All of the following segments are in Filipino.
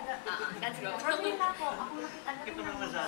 Uh, that's go. From yun ako, ako na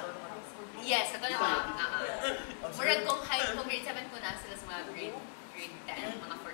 Yes, ako na lang. Uh, Murag kong high, kung grade 7 ko na sila sa mga grade, grade 10, mga 14.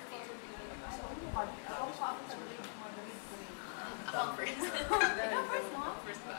Ako ang first. Ikaw first mo? First ba?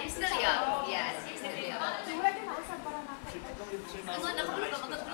You're still young. Yes, you're still young. Wala din ako sa parang nakakita. Ano, nakamulog ako.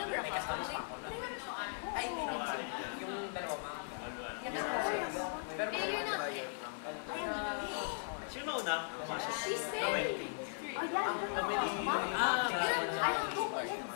She's saying. Oh, yeah, I don't know. Mom, uh, I have two kids.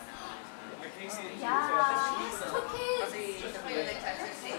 Yeah, she has two kids. she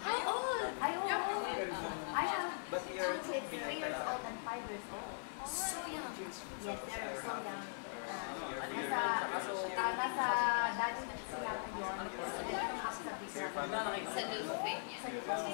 I old. I have two kids, three years old and five years old. So young. Yes, they're so young. Nasa, nasa dati na. Sa newspaper. Sa newspaper.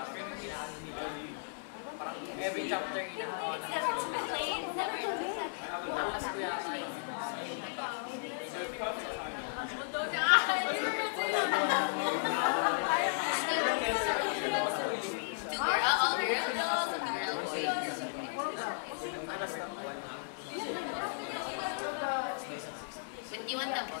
You the boy?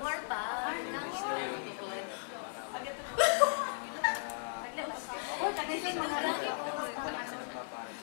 More pa.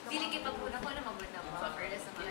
Dili kay pagpuna ko na magod na mo for sa mga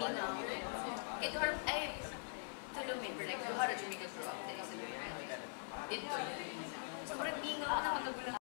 Nino. It or ay tulumin for like how did Jamaica grow up there sa Lumiere? It. So parang bingo ako na magkagulang